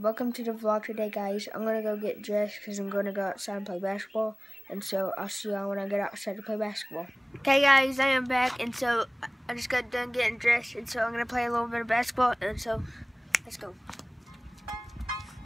welcome to the vlog today, guys. I'm gonna go get dressed because I'm gonna go outside and play basketball. And so I'll see y'all when I get outside to play basketball. Okay, guys, I am back, and so I just got done getting dressed, and so I'm gonna play a little bit of basketball. And so let's go.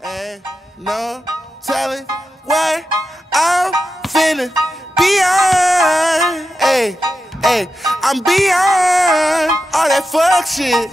And no telling what I'm finna beyond. Hey, hey, I'm beyond all that fuck shit.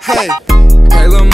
Hey.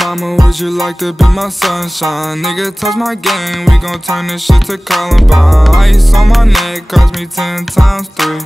Mama, would you like to be my sunshine? Nigga, touch my game, we gon' turn this shit to Columbine. Ice on my neck, cost me ten times three.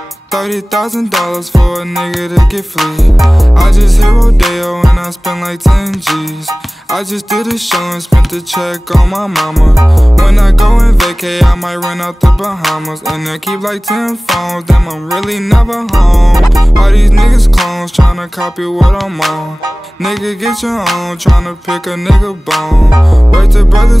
Thirty thousand dollars for a nigga to get free. I just hit Rodeo and I spend like ten G's I just did a show and spent the check on my mama. When I go and vacay, I might run out the Bahamas. And I keep like ten phones, damn I'm really never home. All these niggas clones tryna copy what I'm on. Nigga, get your own, tryna pick a nigga bone. Wait to brother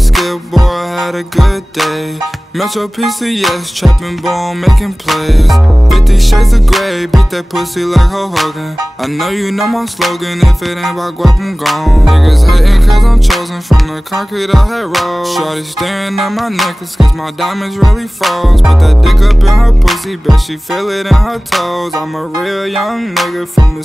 Skip, boy, had a good day. Metro PCS, trapping bone, making plays. 50 shades of gray, beat that pussy like Hulk Hogan. I know you know my slogan, if it ain't about guap, I'm gone. Niggas hating cause I'm chosen from the concrete I had rolled. Shorty staring at my necklace cause my diamonds really froze. Put that dick up in her pussy, bet she feel it in her toes. I'm a real young nigga from the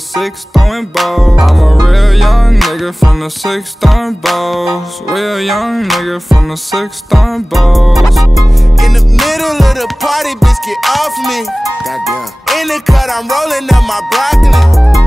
six throwing balls. I'm a real young nigga from the six stone balls. Real young nigga from the six stone balls. In the middle of the party, bitch, get off me. Goddamn. In the cut, I'm rolling up my broccoli.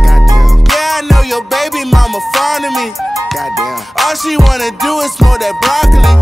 Goddamn. Yeah, I know your baby mama fond of me. Goddamn. All she wanna do is smoke that broccoli.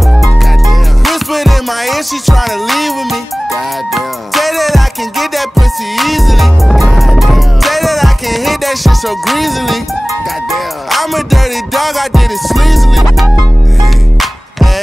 Goddamn. Whispered in my ear, she tryna leave with me. Goddamn. Say that I can get that pussy easily. Goddamn. Say that I can hit that shit so greasily. Goddamn. I'm a dirty dog, I did it sleazily.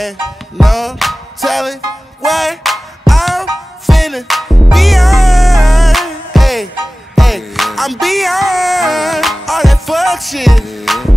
Hey, no telling what I'm finna beyond. Hey, hey, I'm beyond all that fuck shit.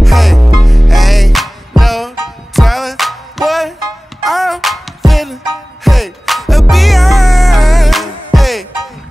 Hey, hey, no telling what I'm finna. Hey, beyond. Hey,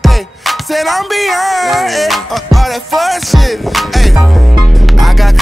hey, said I'm beyond hey, all that fuck shit. Hey I got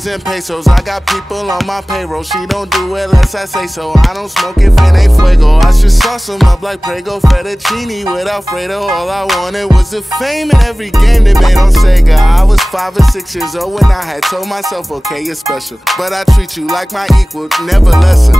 companies and pesos. I got people on my payroll. She don't do it unless I say so. I don't smoke if it ain't fuego. I should sauce them up like Prego fettuccine with Alfredo. All I wanted was the fame in every game they made on Sega. I was five or six years old when I had told myself, okay, you're special. But I treat you like my equal, never lesser.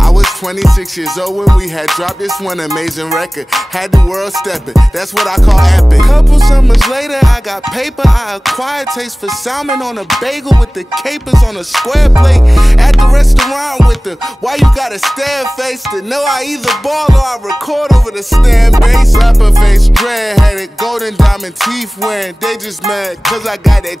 I was 26 years old when we had dropped this one amazing record. Had the world stepping, that's what I call epic. Couple summers later, I got paper. I acquired taste for salmon on a bagel with the capers on a square plate. At the restaurant with the why you gotta stare face to know I either ball or I record over the stand base. Rapper face, dread headed, golden diamond teeth wearing. They just mad cause I got that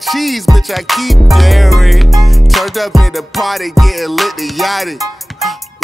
cheese, bitch. I keep daring. Turned up at the party, getting lit the Yachty.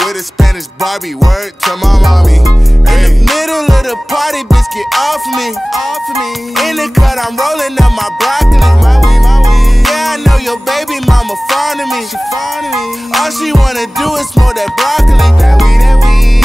With a Spanish Barbie, word to my mommy. In the middle of the party, bitch, get off me. Off me. In the cut, I'm rolling up my broccoli. My my. Yeah, I know your baby mama fond of me. She fond of me. All she wanna do is smoke that broccoli. That weed, that weed.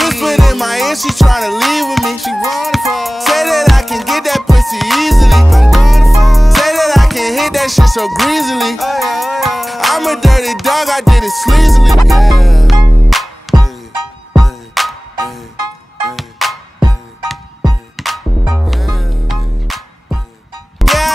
In my ear, she tryna leave with me. She wanna fuck. Say that I can get that pussy easily. I'm gonna fuck. Say that I can hit that shit so greasily.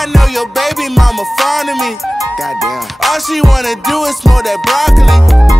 I know your baby mama fond of me. Goddamn. All she wanna do is smoke that broccoli.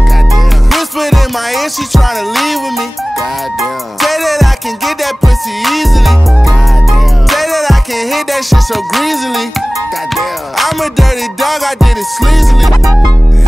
Goddamn. Whispered in my ear, she tryna leave with me. Goddamn. Say that I can get that pussy easily. Goddamn. Say that I can hit that shit so greasily. Goddamn. I'm a dirty dog, I did it sleazily.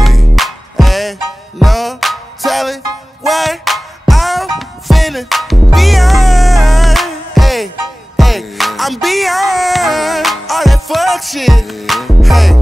Hey, hey, no telling what I'm finna beyond. Hey, hey, I'm beyond fuck shit. Hey,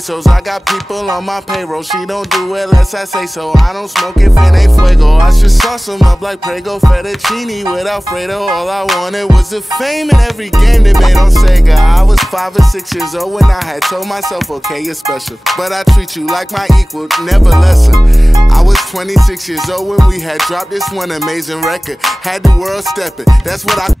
got people on my payroll. She don't do it unless I say so. I don't smoke if it ain't fuego. I should sauce them up like Prego fettuccine with Alfredo. All I wanted was the fame in every game they made on Sega. I was five or six years old when I had told myself, okay, you're special. But I treat you like my equal, never lesser. I was 26 years old when we had dropped this one amazing record. Had the world stepping. That's what I.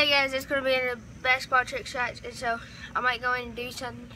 Okay guys, it's gonna be in the basketball trick shots and so I might go in and do something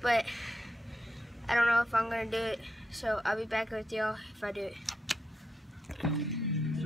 but I don't know if I'm gonna do it so I'll be back with y'all if I do it.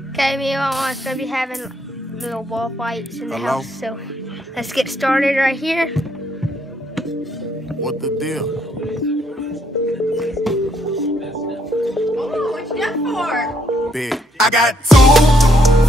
Okay, me and my mom's gonna be having little ball fights in the Hello? house so let's get started right here. What the deal? Oh, what you got for? Big. I got two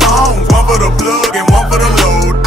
phones, one for the plug and one for the load.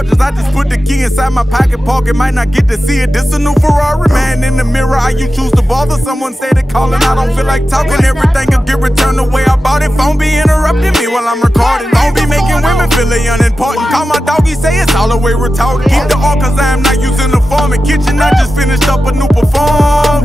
Gorgeous. I just put the key inside my pocket pocket, might not get to see it. This a new Ferrari, man. In the mirror, how you choose to bother? Someone say they calling, I don't feel like talking. Everything will get returned the way I bought it. Phone be interrupting me while I'm recording. Phone be making women feel they unimportant. Call my doggy, say it's all the way retarded. Keep the all cause I am not using the form. In kitchen, I just finished up a new perform.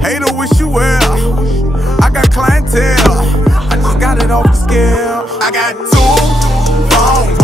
Hater wish you well.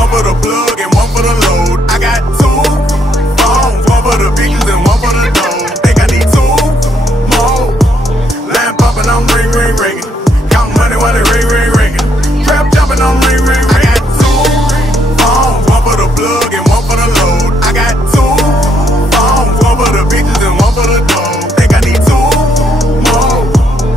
One for the plug and one for the load. I got two phones, one for the bitches and one for the dough. Think I need two more. Line popping, I'm ring, ring, ringing. Count money while it ring, ring, ringing. Trap jumping, I'm ring, ring,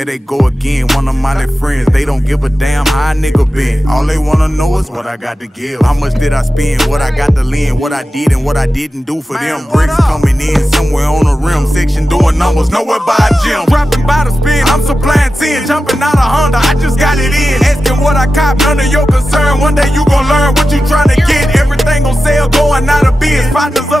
There they go again, one of my friends. They don't give a damn how a nigga been. All they wanna know is what I got to give. How much did I spend? What I got to lend? What I did and what I didn't do for them. Bricks coming in somewhere on the rim. Section doing numbers, nowhere by a gym. Rapping by the spin, I'm supplying 10. Jumping out of Honda, I just got it in. Asking what I cop, none of your concern. One day you gon' learn what you tryna get. Everything on sale, going out of biz. Partners up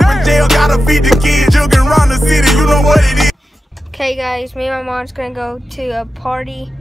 in jail, gotta feed the kids. Jugging around the city, you know what it is. Okay guys, me and my mom's gonna go to a party.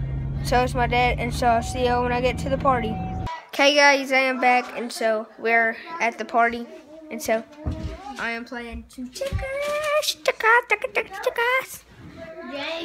So is my dad, and so I'll see y'all when I get to the party. Okay guys, I am back, and so we're at the party, and so I am playing some.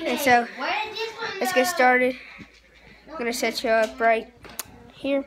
And so let's get started. I'm gonna set you up right here.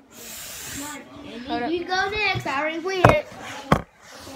Hold. You go next. I already went.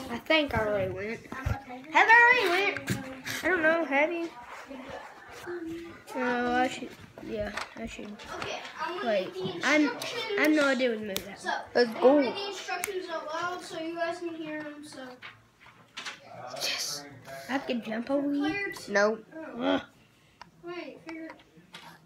I think I already went. Have I already went? I don't know. Have you? No, I should. Yeah, I should. Okay. I'm gonna Wait, read the I'm. I instructions. have no idea what to move that. So, Let's go. read the instructions out loud so you guys can hear them. So, Yes. I can jump over you. No. oh. Wait, figure.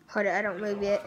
Hold it. I don't move yet.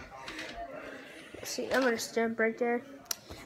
Let's see, I'm gonna jump right there.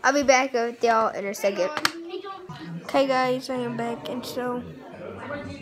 I'll be back with y'all in a second. Hey, Okay, guys, I am back, and so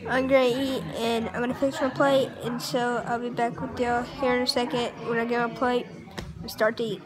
I'm gonna eat, and I'm gonna fix my plate, and so I'll be back with y'all here in a second when I get my plate and start to eat.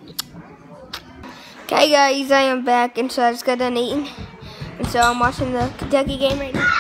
Okay, guys, I am back, and so I just got done eating, and so I'm watching the Kentucky game right now.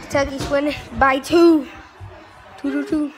Kentucky's winning by two, two to two,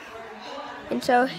and so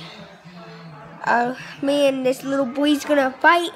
uh, me and this little boy's gonna fight,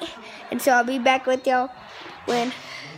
and so I'll be back with y'all when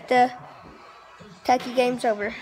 the Kentucky game's over.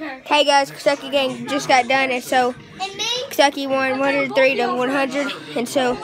Okay, guys, Kentucky game just got done, and so And? Kentucky won 103 to 100, and so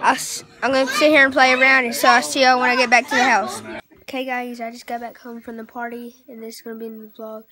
I'll, s- I'm gonna sit here and play around, and so I'll see y'all when I get back to the house. Okay, guys, I just got back home from the party, and this is gonna be in the vlog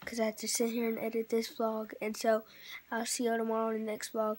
because I have to sit here and edit this vlog, and so I'll see y'all tomorrow in the next vlog.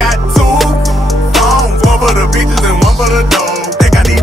Got two phones, one for the bitches and one for the dough.